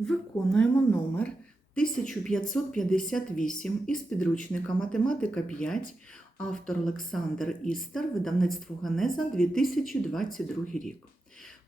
Виконуємо номер 1558 із підручника Математика 5, автор Олександр Істер, видавництво Генеза 2022 рік.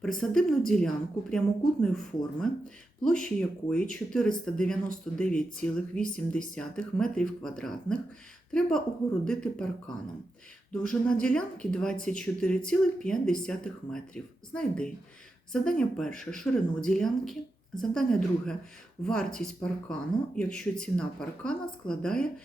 Присадибну ділянку прямокутної форми, площа якої 499,8 метрів квадратних, треба огородити парканом. Довжина ділянки 24,5 метрів. Знайди. Завдання перше ширину ділянки. Завдання друге вартість паркану, якщо ціна паркана складає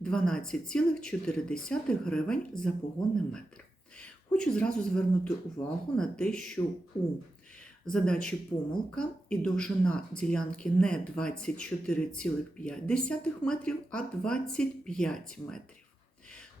12,4 гривень за погонний метр. Хочу зразу звернути увагу на те, що у задачі помилка і довжина ділянки не 24,5 метрів, а 25 метрів.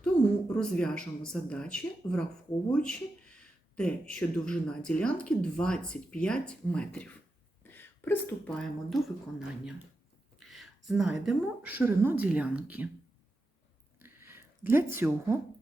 Тому розв'яжемо задачі, враховуючи те, що довжина ділянки 25 метрів. Приступаємо до виконання. Знайдемо ширину ділянки. Для цього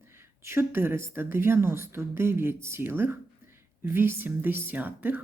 499,8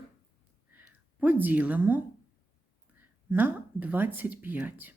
поділимо на 25.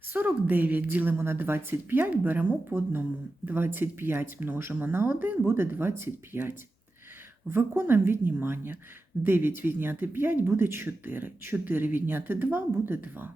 49 ділимо на 25, беремо по одному. 25 множимо на 1, буде 25. Виконуємо віднімання. 9 відняти 5 буде 4. 4 відняти 2 буде 2.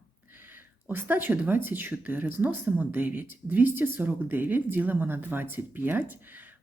Остача 24. Зносимо 9. 249 ділимо на 25,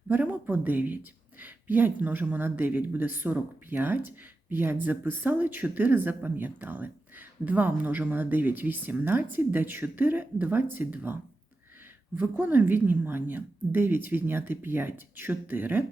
беремо по 9. 5 множимо на 9 буде 45. 5 записали, 4 запам'ятали. 2 множимо на 9 18, да 4 22. Виконуємо віднімання. 9 відняти 5 4.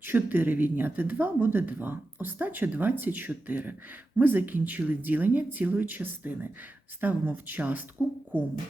4 відняти 2 буде 2. Остача 24. Ми закінчили ділення цілої частини. Ставимо в частку кому.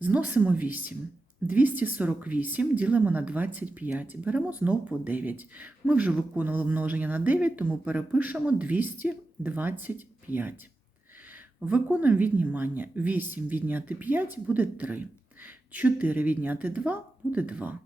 Зносимо 8. 248 ділимо на 25. Беремо знову по 9. Ми вже виконували множення на 9, тому перепишемо 225. Виконуємо віднімання. 8 відняти 5 буде 3. 4 відняти 2 буде 2.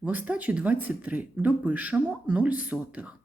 В остачі 23 допишемо 0 сотих.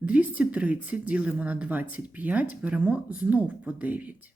230 ділимо на 25, беремо знов по 9.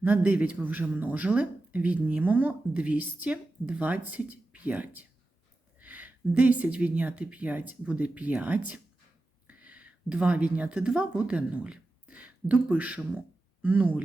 На 9 ми вже множили, віднімемо 225. 10 відняти 5 буде 5. 2 відняти 2 буде 0. Допишемо 0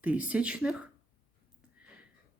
тисячних.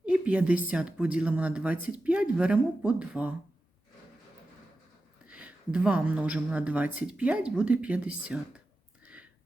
І 50 поділимо на 25, беремо по 2. 2 множимо на 25 буде 50.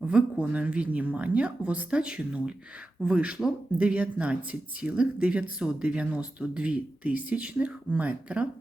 Виконуємо віднімання в остачі 0. Вийшло 19,992 тисячних метра.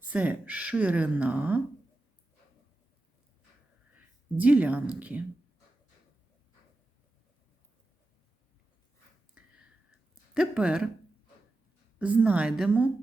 Це ширина ділянки. Тепер знайдемо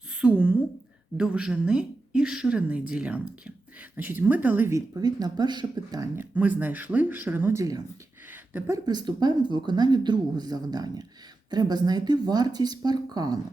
суму довжини і ширини ділянки. Значить, Ми дали відповідь на перше питання. Ми знайшли ширину ділянки. Тепер приступаємо до виконання другого завдання. Треба знайти вартість паркану.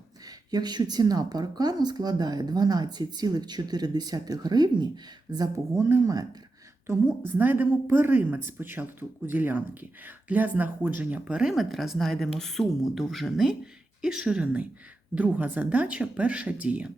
Якщо ціна паркану складає 12,4 гривні за погонний метр, тому знайдемо периметр спочатку ділянки. Для знаходження периметра знайдемо суму довжини і ширини. Друга задача перша дія.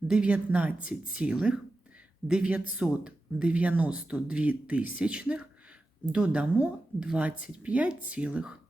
19,992 тисячних додамо 25, цілих.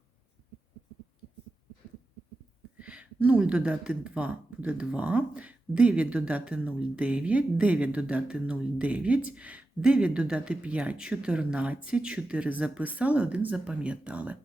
0 додати 2 буде 2, 9 додати 0 9, 9 додати 0 9, 9 додати 5 14, 4 записали, 1 запам'ятали.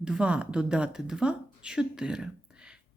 2 додати 2 4.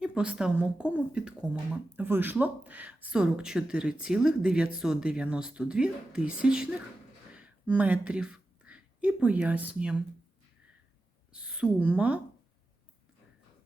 І поставимо кому під комами. Вийшло 44,992 тисячних метрів. І пояснюємо сума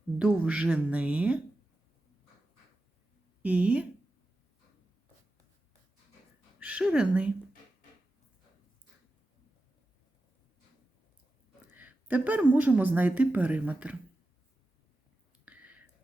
довжини і ширини. Тепер можемо знайти периметр.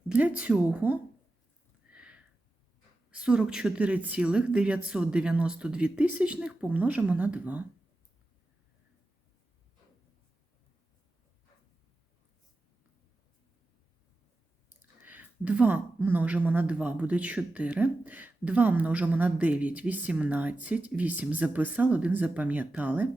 Для цього 44,992 тисячних помножимо на 2. 2 множимо на 2 буде 4. 2 множимо на 9 18. 8 записали, 1 запам'ятали.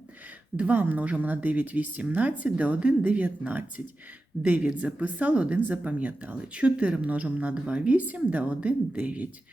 2 множимо на 9 18, да 1 19. 9 записали, 1 запам'ятали. 4 множимо на 2 8, да 1 9.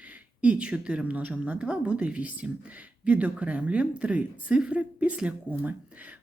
І 4 множимо на 2 буде 8. Відокремлюємо три цифри після коми.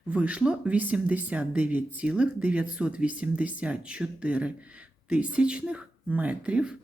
Вийшло 89,984 тисячних метрів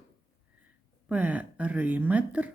периметр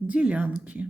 ділянки.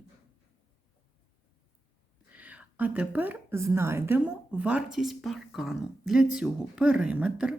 А тепер знайдемо вартість паркану. Для цього периметр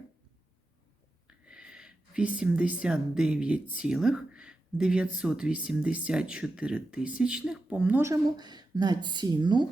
89,984 тисячних помножимо на ціну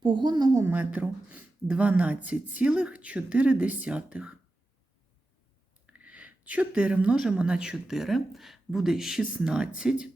погонного метру 12,4. 4 множимо на 4 буде 16.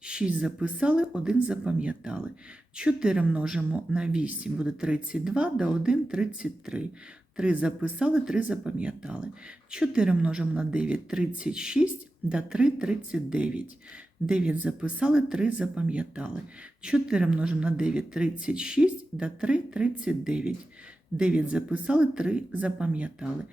6 записали, 1 запам'ятали. 4 множимо на 8 буде 32, да 1 33. 3 записали, 3 запам'ятали. 4 множимо на 9 36, да 3 39. 9 записали, 3 запам'ятали. 4 множимо на 9 36, да 3 39. 9 записали, 3 запам'ятали.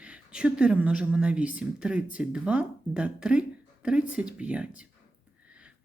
4 множимо на 8 32, да 3 35.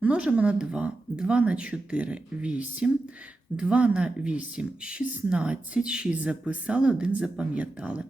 Множимо на 2. 2 на 4 8. 2 на 8 16. 6 записали, 1 запам'ятали.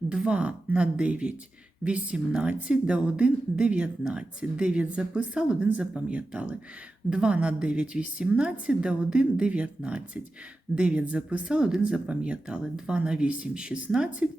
2 на 9 18, да 1 19. 9 записали, 1 запам'ятали. 2 на 9 18, да 1 19. 9 записали, 1 запам'ятали. 2 на 8 16,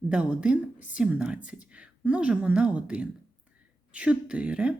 да 1 17. Множимо на 1. 4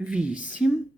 8,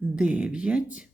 9,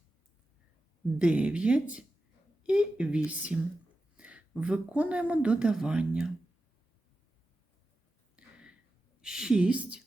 9 і 8. Виконуємо додавання. 6,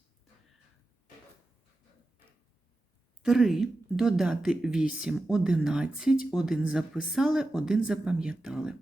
3, додати 8, 11, 1 записали, 1 запам'ятали.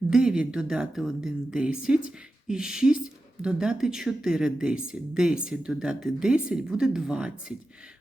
9 додати 1, 10 і 6 додати 4 10. 10 додати 10 буде 20.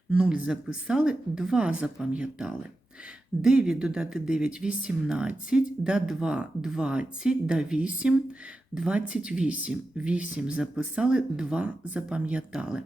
0 записали, 2 запам'ятали. 9 додати 9 18, да 2 20, да 8 28. 8 записали, 2 запам'ятали.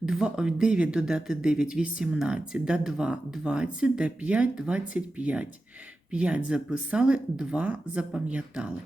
9 додати 9 18, да 2 20, да 5 25. 5 записали, 2 запам'ятали.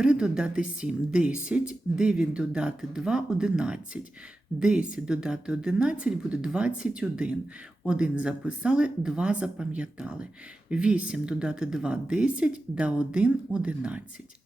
3 додати 7 10, 9 додати 2 11. 10 додати 11 буде 21. 1 записали, 2 запам'ятали. 8 додати 2 10, да 1 11.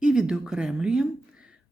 І відокремлюємо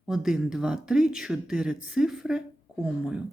1, 2, 3, 4 цифри комою.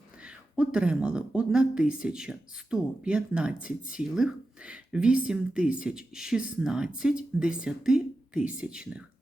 Отримали 1115,8016 десятитисячних.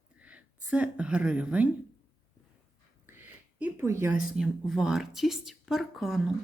Це гривень. І пояснюємо вартість паркану.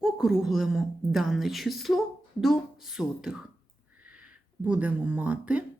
Округлимо дане число до сотих. Будемо мати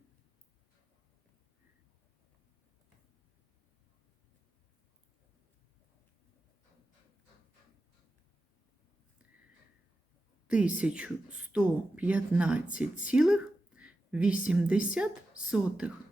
тисячу сто п'ятнадцять цілих вісімдесят сотих.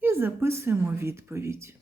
І записуємо відповідь.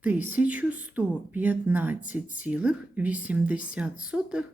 Тисячу сто п'ятнадцять цілих вісімдесят сотих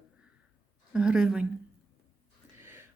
гривень.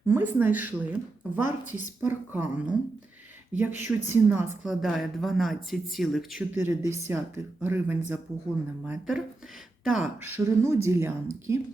Ми знайшли вартість паркану. Якщо ціна складає 12,4 гривень за погонний метр та ширину ділянки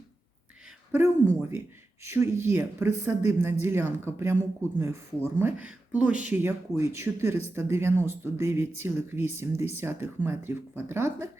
при умові, що є присадибна ділянка прямокутної форми, площа якої 499,8 метрів квадратних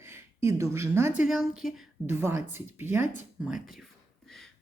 і довжина ділянки 25 метрів.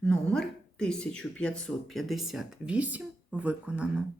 Номер 1558 виконано.